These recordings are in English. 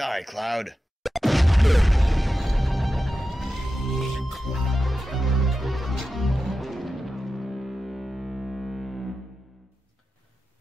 Die, Cloud.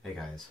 Hey guys,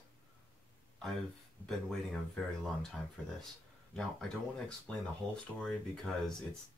I've been waiting a very long time for this. Now, I don't want to explain the whole story because it's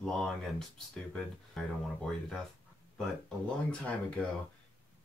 long and stupid. I don't want to bore you to death. But a long time ago,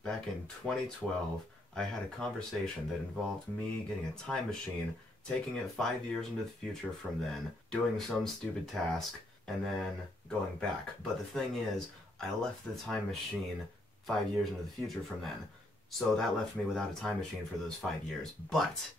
back in 2012, I had a conversation that involved me getting a time machine, taking it five years into the future from then, doing some stupid task, and then going back. But the thing is, I left the time machine five years into the future from then. So that left me without a time machine for those five years. But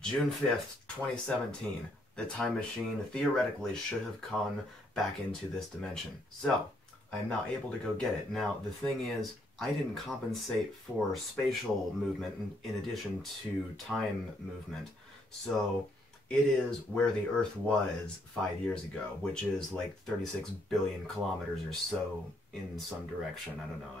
June 5th, 2017, the time machine theoretically should have come back into this dimension. So, I'm now able to go get it. Now, the thing is, I didn't compensate for spatial movement in, in addition to time movement. So, it is where the Earth was five years ago, which is like 36 billion kilometers or so in some direction. I don't know.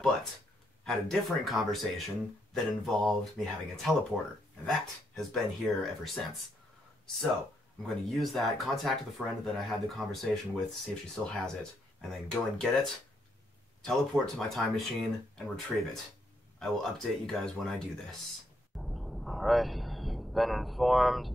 But had a different conversation that involved me having a teleporter, and that has been here ever since. So, I'm going to use that, contact the friend that I had the conversation with, see if she still has it, and then go and get it, teleport to my time machine, and retrieve it. I will update you guys when I do this. Alright, been informed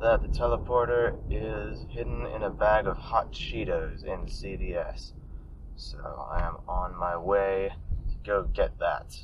that the teleporter is hidden in a bag of hot Cheetos in CVS. So I am on my way to go get that.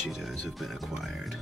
Cheetos have been acquired.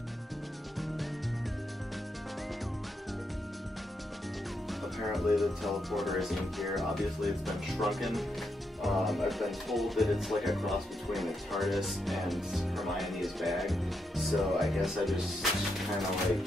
Apparently the teleporter is in here. Obviously it's been shrunken. Um, I've been told that it's like a cross between the TARDIS and Hermione's bag. So I guess I just kind of like,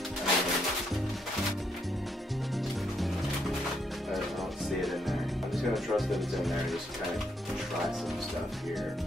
don't, I don't see it in there. I'm just gonna trust that it's in there and just kind of try some stuff here.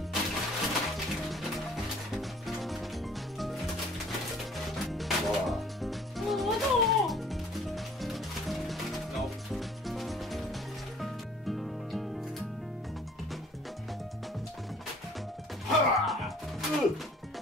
Wow.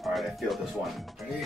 Alright, I feel this one. Ready?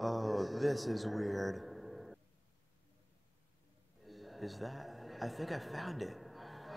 Oh, this is weird. Is that? I think I found it.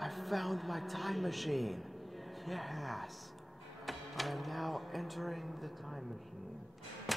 I found my time machine. Yes. I am now entering the time machine.